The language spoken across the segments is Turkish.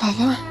Baba.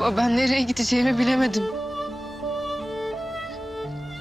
Baba ben nereye gideceğimi bilemedim.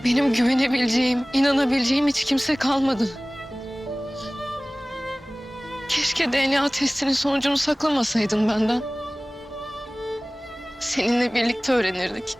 Benim güvenebileceğim, inanabileceğim hiç kimse kalmadı. Keşke DNA testinin sonucunu saklamasaydın benden. Seninle birlikte öğrenirdik.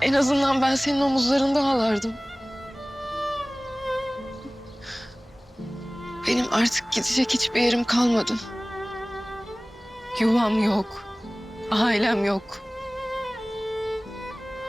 En azından ben senin omuzlarında ağlardım. Benim artık gidecek hiçbir yerim kalmadı. Yuvam yok. Ailem yok.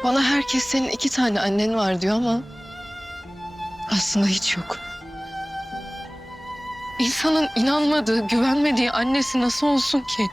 Bana herkes senin iki tane annen var diyor ama aslında hiç yok. İnsanın inanmadığı, güvenmediği annesi nasıl olsun ki?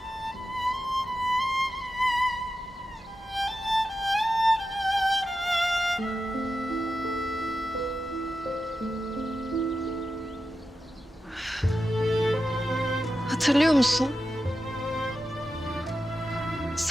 Hatırlıyor musun?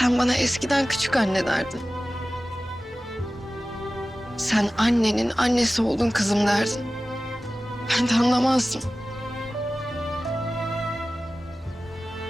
Sen bana eskiden küçük anne derdin. Sen annenin annesi oldun kızım derdin. Ben de anlamazdım.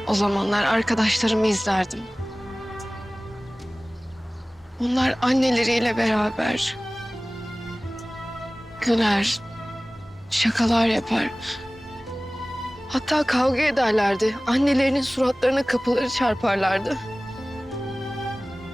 O zamanlar arkadaşlarımı izlerdim. Onlar anneleriyle beraber güler, şakalar yapar. Hatta kavga ederlerdi. Annelerinin suratlarına kapıları çarparlardı.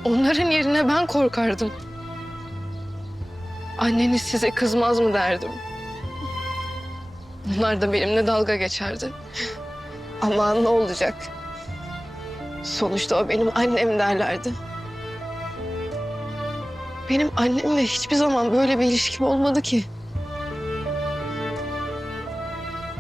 Onların yerine ben korkardım. Anneniz size kızmaz mı derdim. Onlar da benimle dalga geçerdi. Ama ne olacak? Sonuçta o benim annem derlerdi. Benim annemle hiçbir zaman böyle bir ilişkim olmadı ki.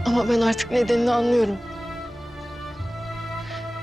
Ama ben artık nedenini anlıyorum.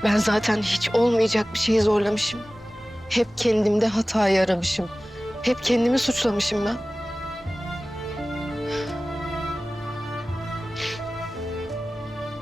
Ben zaten hiç olmayacak bir şeyi zorlamışım. Hep kendimde hatayı aramışım. Hep kendimi suçlamışım ben.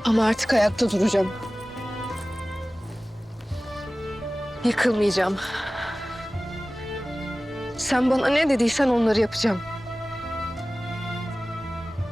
Ama artık ayakta duracağım. Yıkılmayacağım. Sen bana ne dediysen onları yapacağım.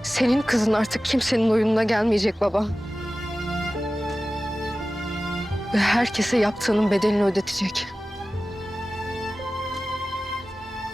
Senin kızın artık kimsenin oyununa gelmeyecek baba. Ve herkese yaptığının bedelini ödetecek.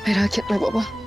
Merak etme baba.